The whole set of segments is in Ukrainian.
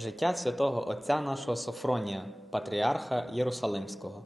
Життя святого Отця нашого Софронія, патріарха Єрусалимського.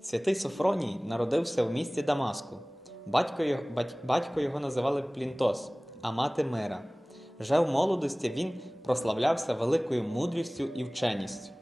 Святий Софроній народився в місті Дамаску. Батько його, бать- батько його називали Плінтос, а мати Мира. Вже в молодості він прославлявся великою мудрістю і вченістю.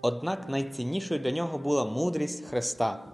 Однак найціннішою для нього була мудрість Христа.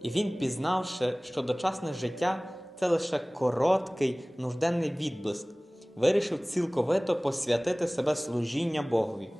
І він, пізнавши, що дочасне життя це лише короткий нужденний відблиск, вирішив цілковито посвятити себе служіння Богові.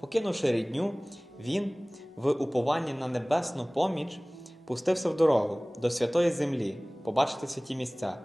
Покинувши рідню, він в упованні на небесну поміч пустився в дорогу до святої землі, побачити святі місця.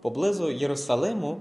Поблизу Єрусалиму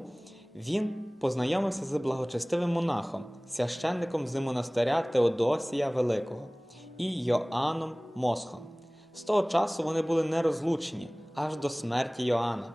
він познайомився з благочестивим монахом, священником з монастиря Теодосія Великого і Йоанном Мосхом. З того часу вони були нерозлучені аж до смерті Йоанна.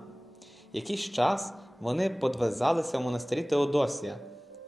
Якийсь час вони подвизалися в монастирі Теодосія,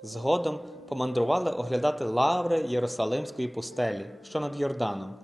згодом помандрували оглядати лаври Єрусалимської пустелі, що над Йорданом,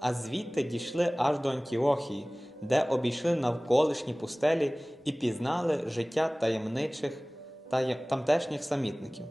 а звідти дійшли аж до Антіохії, де обійшли навколишні пустелі і пізнали життя таємничих та тамтешніх самітників.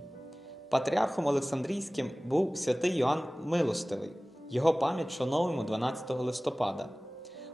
Патріархом Олександрійським був святий Йоанн Милостивий. Його пам'ять шановуємо 12 листопада.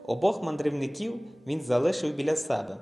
Обох мандрівників він залишив біля себе,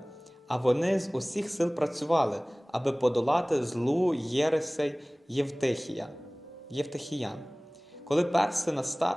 а вони з усіх сил працювали, аби подолати злу Єресей Євтихія, Євтихіян. Коли перси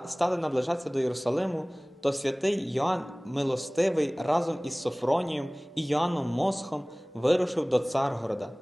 стали наближатися до Єрусалиму, то святий Йоанн Милостивий разом із Софронієм і Йоанном Мосхом вирушив до Царгорода.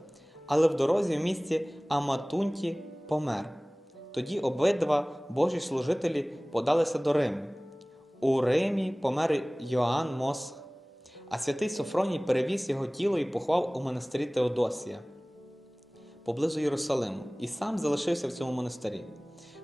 Але в дорозі в місті Аматунті помер. Тоді обидва божі служителі подалися до Риму. У Римі помер Йоанн Мосх, а святий Софроній перевіз його тіло і поховав у монастирі Теодосія поблизу Єрусалиму, і сам залишився в цьому монастирі.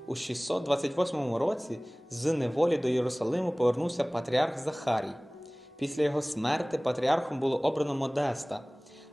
У 628 році з неволі до Єрусалиму повернувся патріарх Захарій. Після його смерти патріархом було обрано Модеста.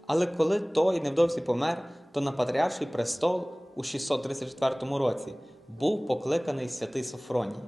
Але коли той невдовзі помер, то на патріарший престол у 634 році був покликаний святий Софроній.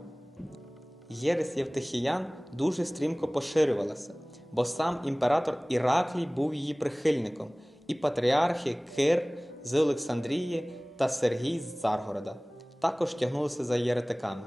Єресь Євтихіян дуже стрімко поширювалася, бо сам імператор Іраклій був її прихильником, і патріархи Кир з Олександрії та Сергій з Царгорода також тягнулися за єретиками.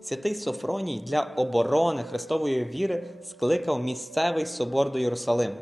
Святий Софроній для оборони Христової віри скликав місцевий собор до Єрусалиму,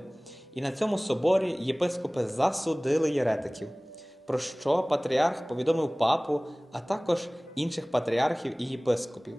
і на цьому соборі єпископи засудили єретиків, про що патріарх повідомив папу, а також інших патріархів і єпископів.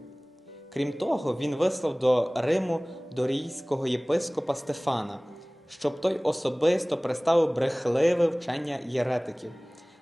Крім того, він вислав до Риму дорійського єпископа Стефана, щоб той особисто представив брехливе вчення єретиків.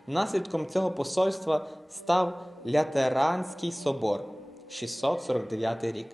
Наслідком цього посольства став Лятеранський собор 649 рік,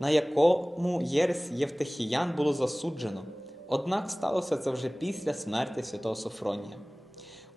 на якому єресь Євтихіян було засуджено. Однак сталося це вже після смерті святого Софронія.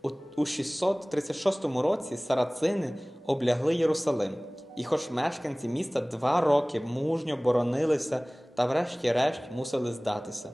У, у 636 році сарацини облягли Єрусалим, і хоч мешканці міста два роки мужньо боронилися та врешті-решт мусили здатися.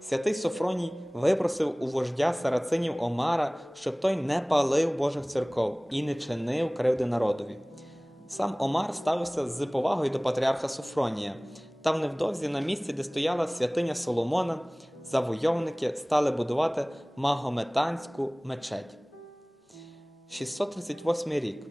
Святий Софроній випросив у вождя сарацинів Омара, щоб той не палив Божих церков і не чинив кривди народові. Сам Омар ставився з повагою до патріарха Софронія. Там невдовзі на місці, де стояла святиня Соломона, завойовники стали будувати Магометанську мечеть. 638 рік.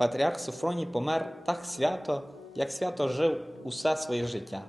Патріарх Софроній помер так свято, як свято жив усе своє життя.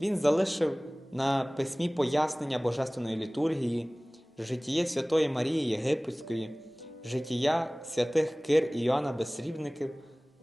Він залишив на письмі пояснення Божественної літургії, житіє Святої Марії Єгипетської, життя святих Кир і Йоанна Безсрібників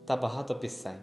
та багато пісень.